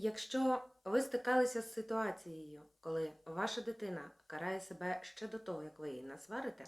Якщо ви стикалися з ситуацією, коли ваша дитина карає себе ще до того, як ви її насварите,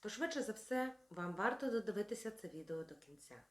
то швидше за все вам варто додивитися це відео до кінця.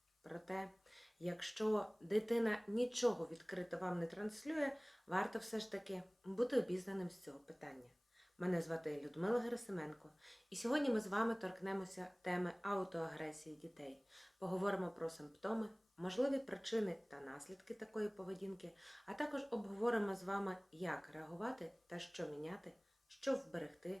Проте, якщо дитина нічого відкрито вам не транслює, варто все ж таки бути обізнаним з цього питання. Мене звати Людмила Герасименко, і сьогодні ми з вами торкнемося теми аутоагресії дітей. Поговоримо про симптоми, можливі причини та наслідки такої поведінки, а також обговоримо з вами, як реагувати та що міняти, щоб вберегти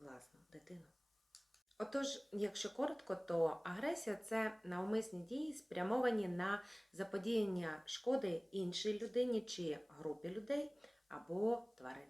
власну дитину. Отож, якщо коротко, то агресія це навмисні дії, спрямовані на заподіяння шкоди іншій людині чи групі людей або тварин.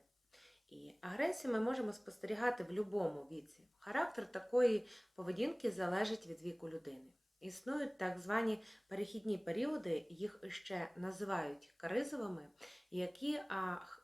І агресію ми можемо спостерігати в будь-якому віці. Характер такої поведінки залежить від віку людини. Існують так звані перехідні періоди, їх ще називають кризовими, які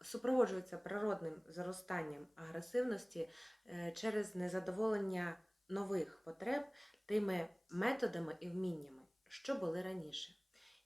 супроводжуються природним зростанням агресивності е, через незадоволення нових потреб тими методами і вміннями, що були раніше.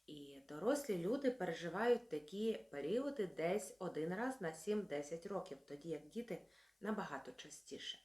І дорослі люди переживають такі періоди десь один раз на 7-10 років, тоді як діти набагато частіше.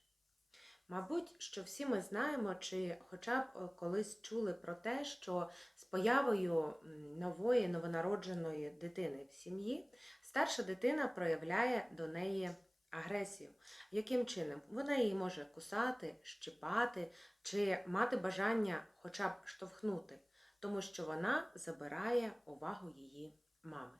Мабуть, що всі ми знаємо, чи хоча б колись чули про те, що з появою нової новонародженої дитини в сім'ї старша дитина проявляє до неї агресію. Яким чином? Вона її може кусати, щипати чи мати бажання хоча б штовхнути, тому що вона забирає увагу її мами.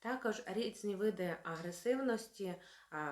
Також різні види агресивності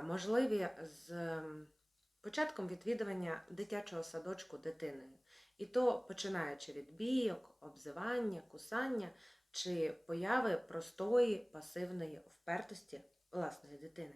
можливі з початком відвідування дитячого садочку дитиною. І то починаючи від бійок, обзивання, кусання чи появи простої пасивної впертості власної дитини.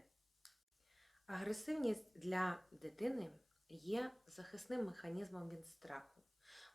Агресивність для дитини є захисним механізмом від страху.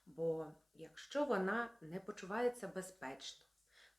Бо якщо вона не почувається безпечно,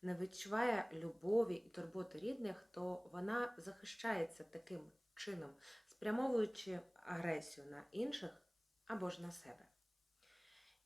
не відчуває любові і турботи рідних, то вона захищається таким чином, спрямовуючи агресію на інших або ж на себе.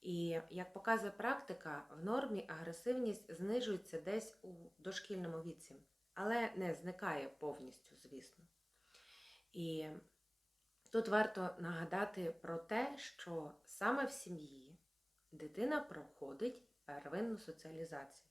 І як показує практика, в нормі агресивність знижується десь у дошкільному віці, але не зникає повністю, звісно. І тут варто нагадати про те, що саме в сім'ї дитина проходить первинну соціалізацію.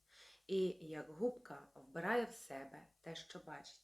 І як губка вбирає в себе те, що бачить,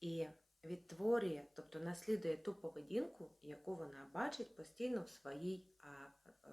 і відтворює, тобто наслідує ту поведінку, яку вона бачить постійно в своїй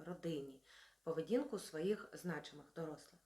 родині, поведінку своїх значимих дорослих.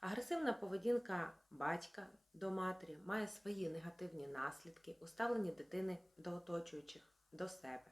Агресивна поведінка батька до матері має свої негативні наслідки у ставленні дитини до оточуючих, до себе.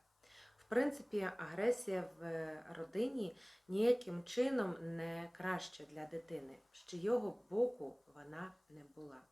В принципі, агресія в родині ніяким чином не краща для дитини, з чийого боку вона не була.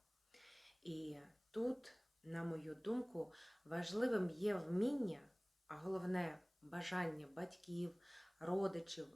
І тут, на мою думку, важливим є вміння, а головне бажання батьків, родичів,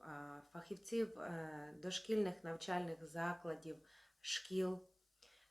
фахівців е, дошкільних навчальних закладів, шкіл.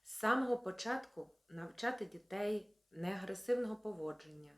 З самого початку навчати дітей неагресивного поводження,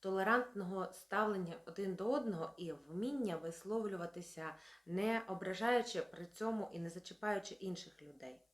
толерантного ставлення один до одного і вміння висловлюватися, не ображаючи при цьому і не зачіпаючи інших людей.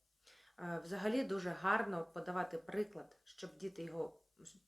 Е, взагалі дуже гарно подавати приклад, щоб діти його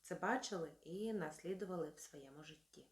це бачили і наслідували в своєму житті.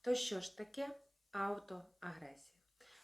То що ж таке аутоагресія?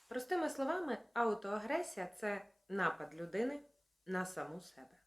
Простими словами, аутоагресія це напад людини на саму себе.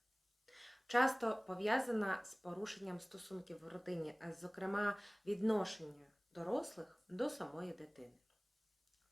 Часто пов'язана з порушенням стосунків в родині, зокрема, відношення дорослих до самої дитини.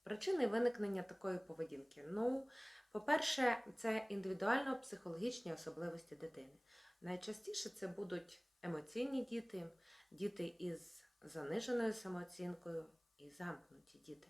Причини виникнення такої поведінки. Ну, по-перше, це індивідуально-психологічні особливості дитини. Найчастіше це будуть емоційні діти, діти із заниженою самооцінкою і замкнуті діти.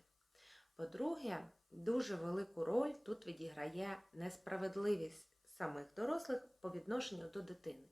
По-друге, дуже велику роль тут відіграє несправедливість самих дорослих по відношенню до дитини.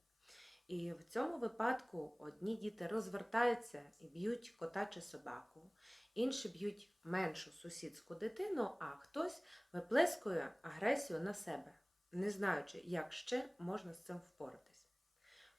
І в цьому випадку одні діти розвертаються і б'ють кота чи собаку, інші б'ють меншу сусідську дитину, а хтось виплескує агресію на себе, не знаючи, як ще можна з цим впоратись.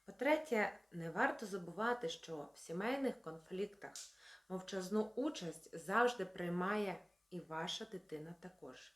По-третє, не варто забувати, що в сімейних конфліктах мовчазну участь завжди приймає і ваша дитина також.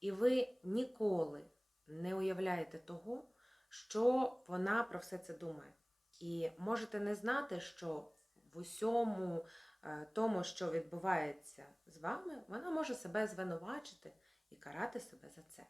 І ви ніколи не уявляєте того, що вона про все це думає. І можете не знати, що в усьому е, тому, що відбувається з вами, вона може себе звинувачити і карати себе за це.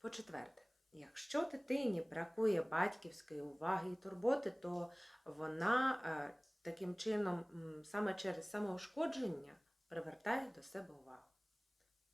По-четверте, якщо дитині бракує батьківської уваги і турботи, то вона е, таким чином, саме через самоушкодження, привертає до себе увагу.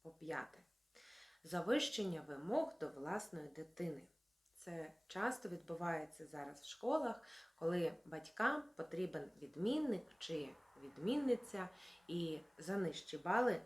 По-п'яте, завищення вимог до власної дитини. Це часто відбувається зараз в школах, коли батькам потрібен відмінник чи відмінниця, і за нижчі бали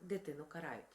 дитину карають.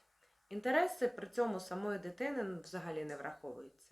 Інтереси при цьому самої дитини взагалі не враховуються.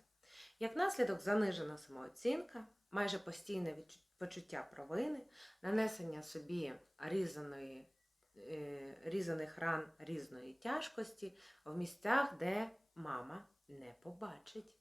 Як наслідок занижена самооцінка, майже постійне почуття провини, нанесення собі різаної, е, різаних ран різної тяжкості в місцях, де мама не побачить.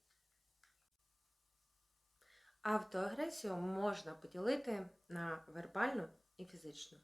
Автоагресію можна поділити на вербальну і фізичну.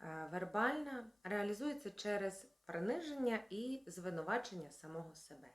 Е, Вербальна реалізується через приниження і звинувачення самого себе,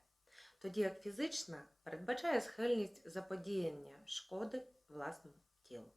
тоді як фізична передбачає схильність заподіяння шкоди власному тілу.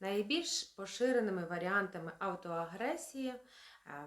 Найбільш поширеними варіантами автоагресії е,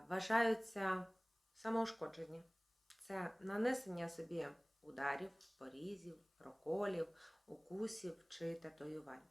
вважаються самоушкодження. Це нанесення собі ударів, порізів, проколів, укусів чи татуювань.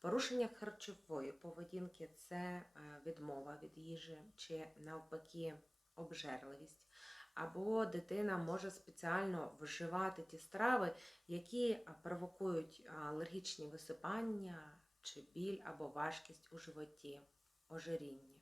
Порушення харчової поведінки це е, відмова від їжі чи навпаки обжерливість. Або дитина може спеціально вживати ті страви, які провокують алергічні висипання чи біль або важкість у животі, ожиріння.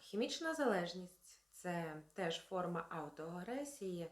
Хімічна залежність це теж форма автоагресії,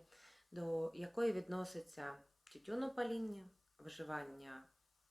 до якої відноситься тютюнопаління, вживання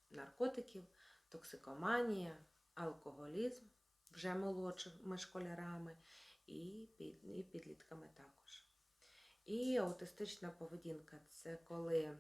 наркотиків, токсикоманія, алкоголізм вже молодшими школярами і, і підлітками також. І аутистична поведінка це коли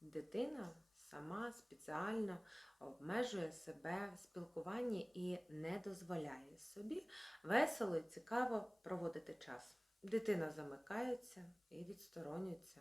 дитина сама спеціально обмежує себе в спілкуванні і не дозволяє собі весело і цікаво проводити час. Дитина замикається і відсторонюється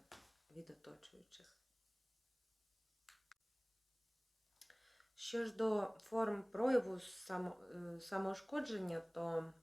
від оточуючих. Що ж до форм прояву само, е, то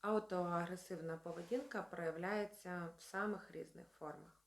аутоагресивна поведінка проявляється в самих різних формах,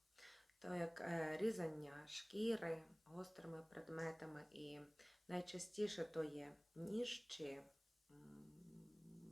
то як е, різання шкіри гострими предметами, і найчастіше то є ніж чи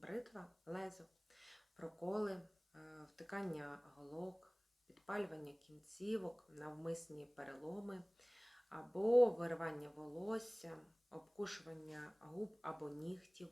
бритва, лезо, проколи, е, втикання голок, підпалювання кінцівок, навмисні переломи або виривання волосся, обкушування губ або нігтів,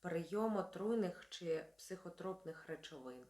прийом отруйних чи психотропних речовин,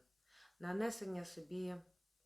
нанесення собі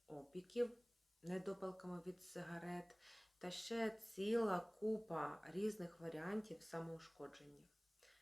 опіків недопалками від сигарет та ще ціла купа різних варіантів самоушкодження.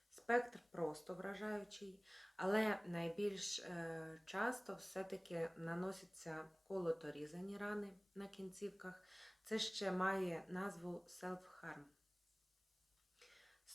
Спектр просто вражаючий, але найбільш е, часто все-таки наносяться колоторізані рани на кінцівках. Це ще має назву self-harm.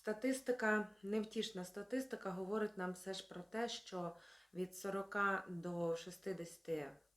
Статистика, невтішна статистика говорить нам все ж про те, що від 40 до 60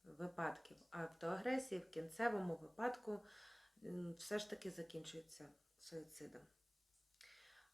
випадків автоагресії в кінцевому випадку все ж таки закінчується суїцидом.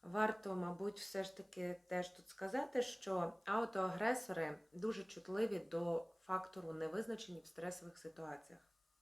Варто, мабуть, все ж таки теж тут сказати, що аутоагресори дуже чутливі до фактору невизначені в стресових ситуаціях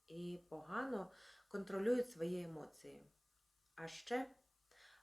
і погано контролюють свої емоції. А ще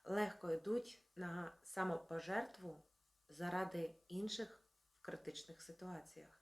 легко йдуть на самопожертву заради інших в критичних ситуаціях.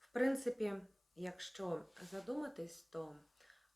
В принципі, якщо задуматись, то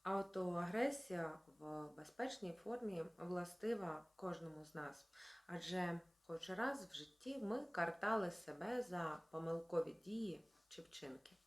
Аутоагресія в безпечній формі властива кожному з нас, адже хоч раз в житті ми картали себе за помилкові дії чи вчинки.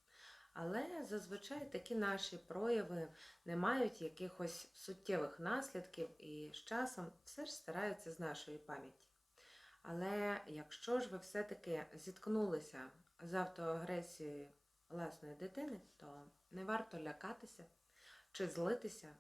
Але зазвичай такі наші прояви не мають якихось суттєвих наслідків і з часом все ж стараються з нашої пам'яті. Але якщо ж ви все-таки зіткнулися з автоагресією власної дитини, то не варто лякатися чи злитися,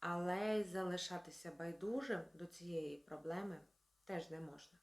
але й залишатися байдужим до цієї проблеми теж не можна.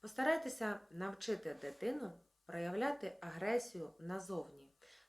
Постарайтеся навчити дитину проявляти агресію назовні,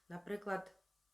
наприклад,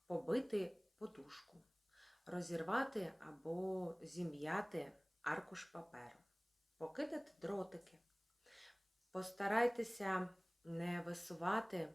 побити подушку, розірвати або зім'яти аркуш паперу, покидати дротики. Постарайтеся не висувати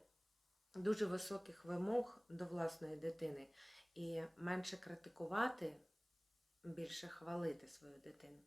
дуже високих вимог до власної дитини і менше критикувати, більше хвалити свою дитину.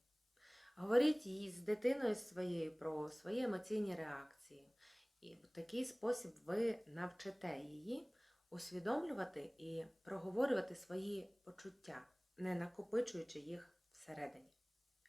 Говоріть їй з дитиною своєю про свої емоційні реакції. І в такий спосіб ви навчите її усвідомлювати і проговорювати свої почуття, не накопичуючи їх всередині.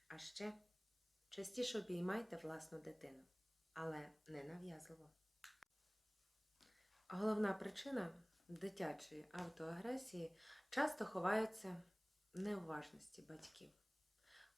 А ще частіше обіймайте власну дитину, але не нав'язливо. Головна причина дитячої автоагресії часто ховається в неуважності батьків.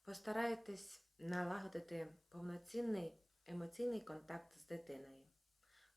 Постарайтесь налагодити повноцінний емоційний контакт з дитиною.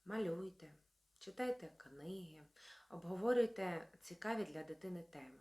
Малюйте, читайте книги, обговорюйте цікаві для дитини теми.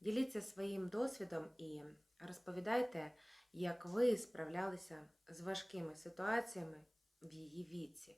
Діліться своїм досвідом і розповідайте, як ви справлялися з важкими ситуаціями в її віці.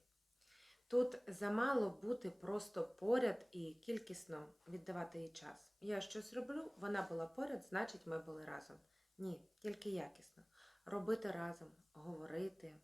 Тут замало бути просто поряд і кількісно віддавати їй час. Я щось роблю, вона була поряд, значить, ми були разом. Ні, тільки якісно. Робити разом, говорити,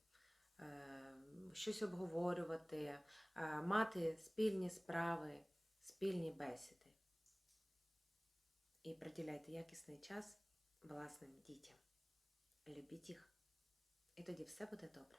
е, щось обговорювати, е, мати спільні справи, спільні бесіди. І приділяйте якісний час власним дітям. Любіть їх, і тоді все буде добре.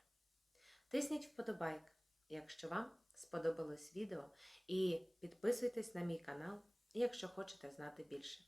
Тисніть вподобайк, якщо вам сподобалось відео, і підписуйтесь на мій канал, якщо хочете знати більше.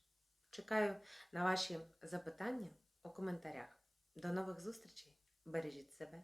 Чекаю на ваші запитання у коментарях. До нових зустрічей! Бережіть себе!